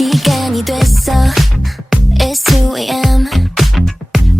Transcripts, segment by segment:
시간이 됐어. It's 2am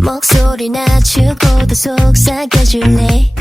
목소리 낮추고도 속삭여줄래?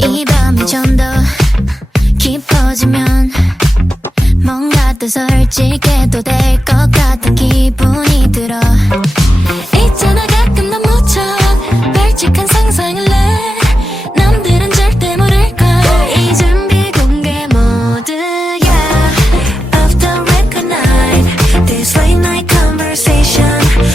이 밤이 좀 더 깊어지면 뭔가 더 솔직해도 될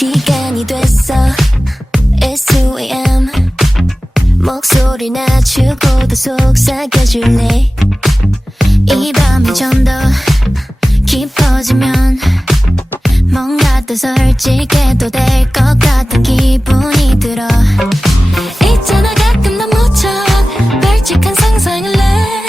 시간이 됐어. It's 2am 목소리 낮추고도 속삭여줄래? 이 밤이 좀 더 깊어지면 뭔가 더 솔직해도 될 것 같은 기분이 들어. 있잖아 가끔 넌 무척 발칙한 상상을 해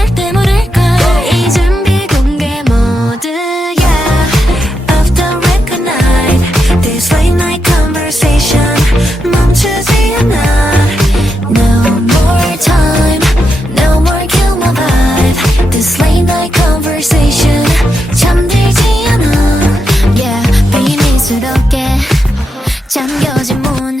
잠겨진 문.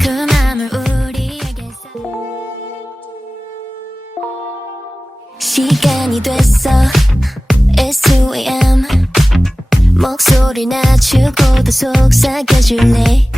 그 맘을 우리에게 써. 시간이 됐어. 2am 목소리 낮추고도 속삭여줄래?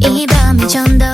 이 밤이 좀 더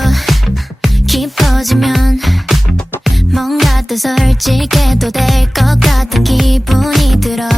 깊어지면 뭔가 더 솔직해도 될 것 같은 기분이 들어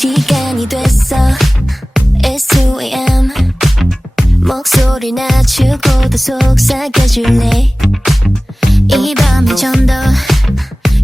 시간이 됐어. It's 2am 목소리 낮추고도 속삭여줄래? 이 밤이 좀 더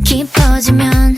깊어지면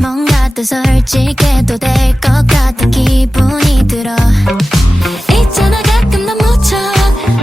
뭔가 더 솔직해도 될 것 같은 기분이 들어. 있잖아 가끔 넌 무척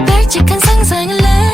발칙한 상상을 해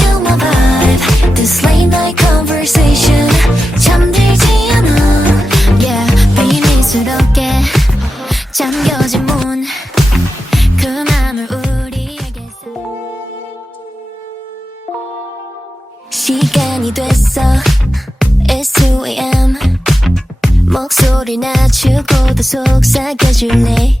소리 낮추고도 속삭여줄래?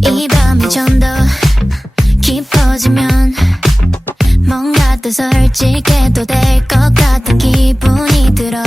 이 밤이 좀 더 깊어지면 뭔가 더 솔직해도 될 것 같은 기분이 들어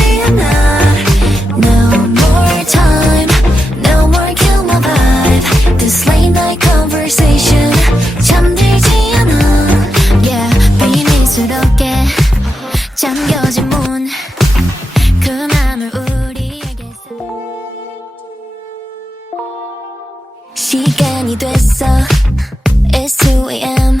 It's 2am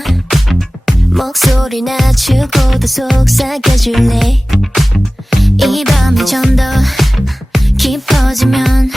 목소리 낮추고도 속삭여줄래? 이 밤이 좀 더 깊어지면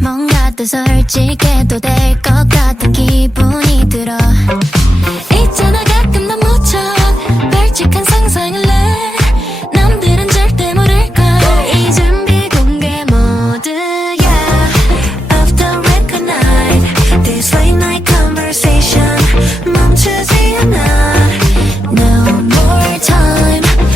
뭔가 더 솔직해도 될 것 같은 기분이 들어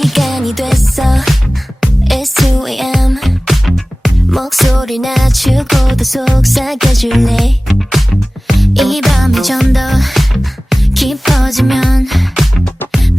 시간이 됐어. It's 2am 목소리 낮추고도 속삭여줄래? 이 밤이 좀 더 깊어지면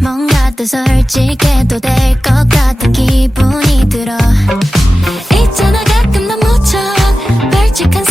뭔가 더 솔직해도 될 것 같은 기분이 들어. 있잖아 가끔 난 무척 발칙한